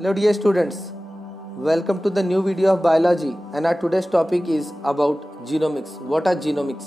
Hello dear students, welcome to the new video of biology and our today's topic is about genomics. What are genomics?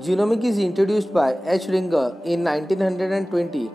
Genomics is introduced by H. Ringer in 1920.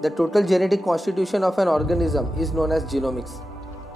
The total genetic constitution of an organism is known as genomics.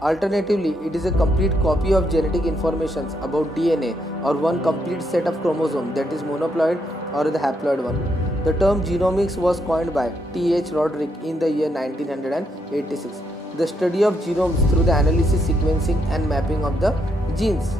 Alternatively, it is a complete copy of genetic information about DNA or one complete set of chromosomes that is monoploid or the haploid one. The term genomics was coined by T.H. Roderick in the year 1986. The study of genomes through the analysis, sequencing and mapping of the genes.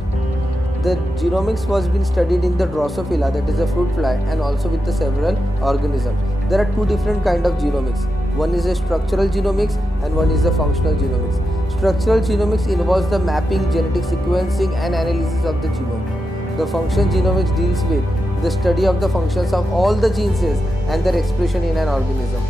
The genomics was being studied in the Drosophila that is a fruit fly and also with the several organisms. There are two different kind of genomics. One is a structural genomics and one is a functional genomics. Structural genomics involves the mapping, genetic sequencing and analysis of the genome. The function genomics deals with the study of the functions of all the genes and their expression in an organism.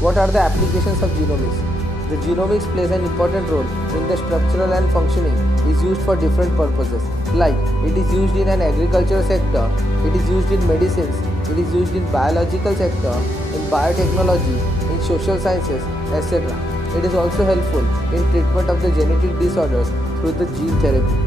What are the applications of genomics? The genomics plays an important role in the structural and functioning is used for different purposes like it is used in an agriculture sector, it is used in medicines, it is used in biological sector, in biotechnology, in social sciences, etc. It is also helpful in treatment of the genetic disorders through the gene therapy.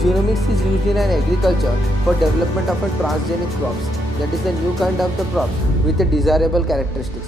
Genomics is used in agriculture for development of a transgenic crops that is a new kind of the crops with a desirable characteristics.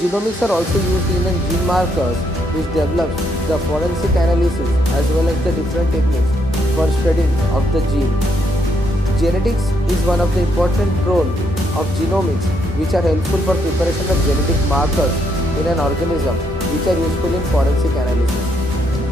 Genomics are also used in gene markers which develops the forensic analysis as well as the different techniques for studying of the gene. Genetics is one of the important role of genomics which are helpful for preparation of genetic markers in an organism which are useful in forensic analysis.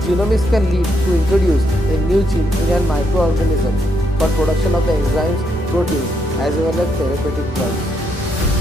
Genomics can lead to introduce a new gene in a microorganism for production of the enzymes, proteins as well as therapeutic drugs.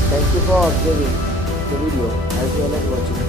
Thank you for observing the video as well as watching.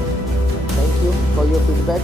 Thank you for your feedback